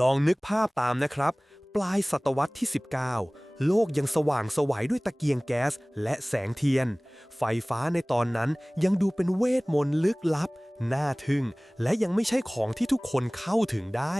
ลองนึกภาพตามนะครับ ปลายศตวรรษที่ 19 โลกยังสว่างสวัยด้วยตะเกียงแก๊สและแสงเทียน ไฟฟ้าในตอนนั้นยังดูเป็นเวทมนต์ลึกลับ น่าทึ่ง และยังไม่ใช่ของที่ทุกคนเข้าถึงได้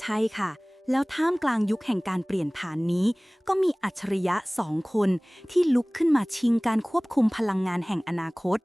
ใช่ค่ะ แล้วท่ามกลางยุคแห่งการเปลี่ยนผ่านนี้ ก็มีอัจฉริยะสองคนที่ลุกขึ้นมาชิงการควบคุมพลังงานแห่งอนาคต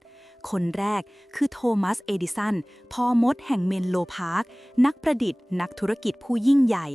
คนแรกคือโทมัส เอดิสัน พ่อมดแห่งเมนโลพาร์ค นักประดิษฐ์ นักธุรกิจผู้ยิ่งใหญ่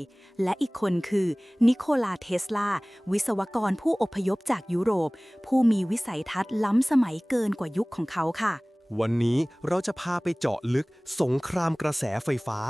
และอีกคนคือ นิโคลาเทสลา วิศวกรผู้อพยพจากยุโรป ผู้มีวิสัยทัศน์ล้ำสมัยเกินกว่ายุคของเขาค่ะ วันนี้เราจะพาไปเจาะลึกสงครามกระแสไฟฟ้า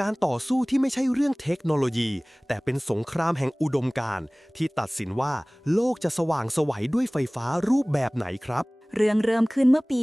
การต่อสู้ที่ไม่ใช่เรื่องเทคโนโลยี แต่เป็นสงครามแห่งอุดมการณ์ที่ตัดสินว่าโลกจะสว่างสวัยด้วยไฟฟ้ารูปแบบไหนครับ เรื่องเริ่มขึ้นเมื่อปี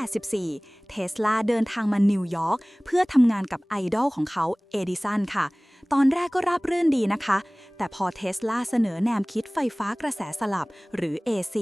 1884 เทสลาเดินทางมานิวยอร์กเพื่อทำงานกับไอดอลของเขาเอดิสันค่ะ ตอนแรกก็ราบรื่นดีนะคะ แต่พอเทสลาเสนอแนวคิดไฟฟ้ากระแสสลับหรือ AC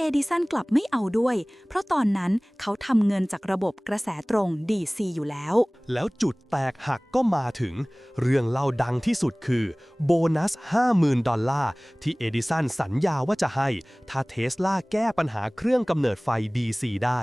เอดิสันกลับไม่เอาด้วย เพราะตอนนั้นเขาทำเงินจากระบบกระแสตรง DC อยู่แล้ว แล้วจุดแตกหักก็มาถึง เรื่องเล่าดังที่สุดคือ โบนัส 50,000 ดอลลาร์ ที่เอดิสันสัญญาว่าจะให้ ถ้าเทสลาแก้ปัญหาเครื่องกำเนิดไฟ DC ได้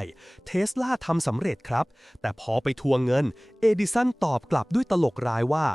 เทสลาทำสำเร็จครับ แต่พอไปทวงเงิน เอดิสันตอบกลับด้วยตลกร้ายว่า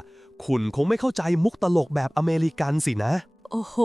คุณคงไม่เข้าใจมุกตลกแบบอเมริกันสินะโอ้โห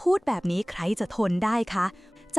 พูดแบบนี้ใครจะทนได้คะ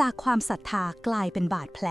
จากความศรัทธากลายเป็นบาดแผล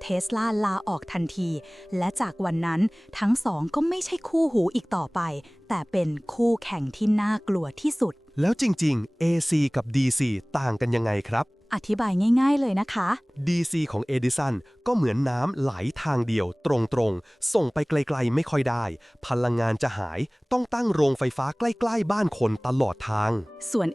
เทสลาลาออกทันที และจากวันนั้นทั้งสองก็ไม่ใช่คู่หูอีกต่อไป แต่เป็นคู่แข่งที่น่ากลัวที่สุด แล้วจริง ๆ AC กับ DC ต่างกันยังไงครับ อธิบายง่าย ๆเลยนะคะ DC ของเอดิสันก็เหมือนน้ำไหลทางเดียวตรงๆ ส่งไปไกลๆไม่ค่อยได้ พลังงานจะหายต้องตั้งโรงไฟฟ้าใกล้ๆ บ้านคนตลอดทาง ส่วน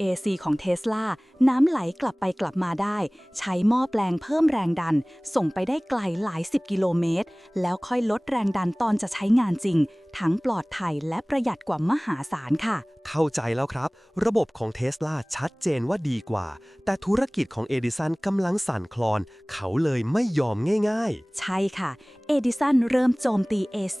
AC ของเทสลาน้ำไหลกลับไปกลับมาได้ ใช้หม้อแปลงเพิ่มแรงดัน ส่งไปได้ไกลหลายสิบกิโลเมตร แล้วค่อยลดแรงดันตอนจะใช้งานจริง ทั้งปลอดภัยและประหยัดกว่ามหาศาลค่ะ เข้าใจแล้วครับ ระบบของเทสลาชัดเจนว่าดีกว่า แต่ธุรกิจของเอดิสันกำลังสั่นคลอน เขาเลยไม่ยอมง่ายใช่ค่ะ เอดิสันเริ่มโจมตี AC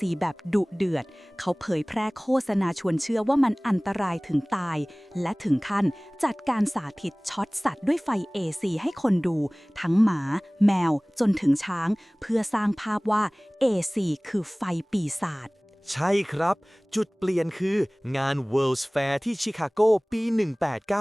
แบบดุเดือด เขาเผยแพร่โฆษณาชวนเชื่อว่ามันอันตรายถึงตาย และถึงขั้นจัดการสาธิตช็อตสัตว์ด้วยไฟ AC ให้คนดู ทั้งหมา แมวจนถึงช้าง เพื่อสร้างภาพว่า AC คือไฟปีศาจ ใช่ครับ จุดเปลี่ยนคืองาน World's Fair ที่ชิคาโกปี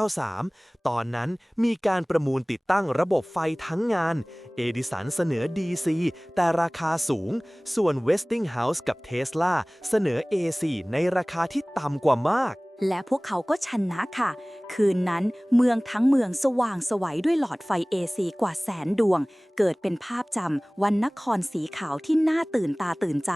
1893 ตอนนั้นมีการประมูลติดตั้งระบบไฟทั้งงาน เอดิสันเสนอ DC แต่ราคาสูง ส่วน Westinghouse กับ Tesla เสนอ AC ในราคาที่ต่ำกว่ามาก และพวกเขาก็ชนะค่ะ คืนนั้นเมืองทั้งเมืองสว่างไสวัยด้วยหลอดไฟ AC กว่าแสนดวง เกิดเป็นภาพจำวันนครสีขาวที่น่าตื่นตาตื่นใจ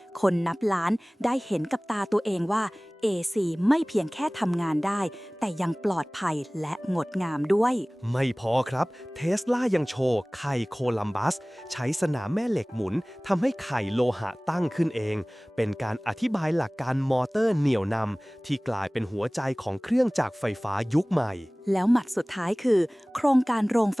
คนนับล้านได้เห็นกับตาตัวเองว่า AC ไม่เพียงแค่ทำงานได้ แต่ยังปลอดภัยและงดงามด้วยๆไม่พอครับ เทสลายังโชว์ไข่โคลัมบัส ใช้สนามแม่เหล็กหมุนทำให้ไข่โลหะตั้งขึ้นเอง เป็นการอธิบายหลักการมอเตอร์เหนี่ยวนำที่กลายเป็นหัวใจของเครื่องจักรไฟฟ้ายุคใหม่ แล้วหมัดสุดท้ายคือ โครงการโรงไฟ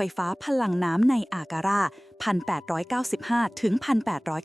ฟ้าพลังน้ำในอาการา 1895 ถึง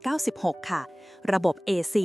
1896 ค่ะ ระบบ AC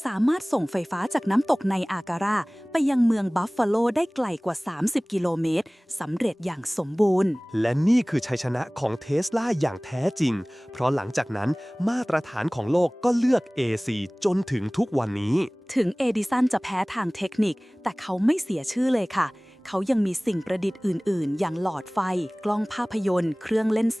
สามารถส่งไฟฟ้าจากน้ำตกในอาการา ไปยังเมืองบัฟฟาโลได้ไกลกว่า 30 กิโลเมตรสำเร็จอย่างสมบูรณ์ และนี่คือชัยชนะของเทสลาอย่างแท้จริง เพราะหลังจากนั้นมาตรฐานของโลกก็เลือก AC จนถึงทุกวันนี้ ถึงเอดิสันจะแพ้ทางเทคนิค แต่เขาไม่เสียชื่อเลยค่ะ เขายังมีสิ่งประดิษฐ์อื่น ๆ อย่างหลอดไฟ กล้องภาพยนตร์ เครื่องเล่นเ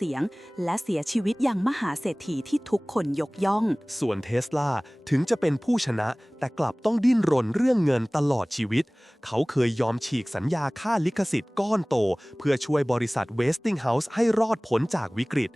สียง และเสียชีวิตอย่างมหาเศรษฐีที่ทุกคนยกย่อง ส่วนเทสลาถึงจะเป็นผู้ชนะ แต่กลับต้องดิ้นรนเรื่องเงินตลอดชีวิต เขาเคยยอมฉีกสัญญาค่าลิขสิทธิ์ก้อนโต เพื่อช่วยบริษัทเวสติงเฮาส์ให้รอดพ้นจากวิกฤต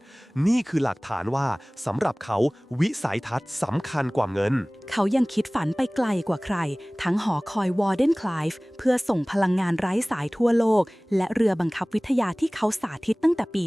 นี่คือหลักฐานว่าสำหรับเขาวิสัยทัศน์สำคัญกว่าเงิน เขายังคิดฝันไปไกลกว่าใคร ทั้งหอคอยวอร์เดนคลายฟ์เพื่อส่งพลังงานไร้สายทั่วโลก และเรือบังคับวิทยาที่เขาสาธิตตั้งแต่ปี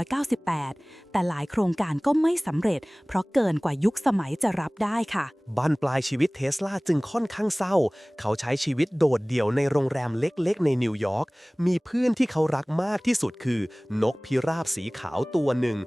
1898 แต่หลายโครงการก็ไม่สำเร็จ เพราะเกินกว่ายุคสมัยจะรับได้ค่ะบั้นปลายชีวิตเทสลาจึงค่อนข้างเศร้า เขาใช้ชีวิตโดดเดี่ยวในโรงแรมเล็กๆ ในนิวยอร์ก มีเพื่อนที่เขารักมากที่สุดคือ นกพิราบสีขาวตัวหนึ่ง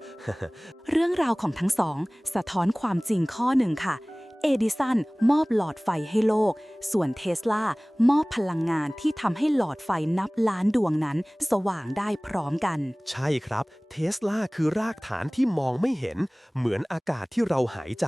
เรื่องราวของทั้งสอง สะท้อนความจริงข้อหนึ่งค่ะ เอดิสันมอบหลอดไฟให้โลก ส่วนเทสลามอบพลังงานที่ทำให้หลอดไฟนับล้านดวงนั้น สว่างได้พร้อมกัน ใช่ครับ เทสลาคือรากฐานที่มองไม่เห็น เหมือนอากาศที่เราหายใจ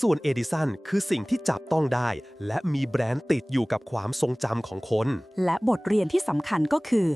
ส่วนเอดิสันคือสิ่งที่จับต้องได้ และมีแบรนด์ติดอยู่กับความทรงจำของคน และบทเรียนที่สำคัญก็คือ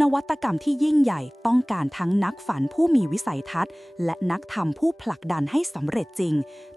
นวัตกรรมที่ยิ่งใหญ่ต้องการทั้งนักฝันผู้มีวิสัยทัศน์ และนักทำผู้ผลักดันให้สำเร็จจริง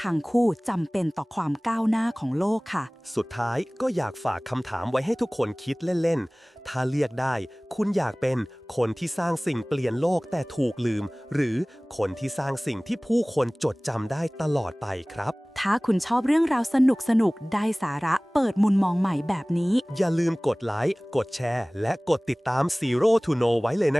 ทั้งคู่จำเป็นต่อความก้าวหน้าของโลกค่ะ สุดท้ายก็อยากฝากคำถามไว้ให้ทุกคนคิดเล่น ๆ ถ้าเรียกได้ คุณอยากเป็นคนที่สร้างสิ่งเปลี่ยนโลกแต่ถูกลืม หรือคนที่สร้างสิ่งที่ผู้คนจดจำได้ตลอดไปครับ ถ้าคุณชอบเรื่องราวสนุกสนุกๆได้สาระเปิดมุมมองใหม่แบบนี้ อย่าลืมกดไลค์กดแชร์ และกดติดตาม Zero to Know ไว้เลยน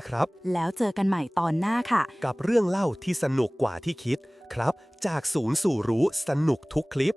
ะครับ แล้วเจอกันใหม่ตอนหน้าค่ะ กับเรื่องเล่าที่สนุกกว่าที่คิดครับ จากศูนย์สู่รู้สนุกทุกคลิป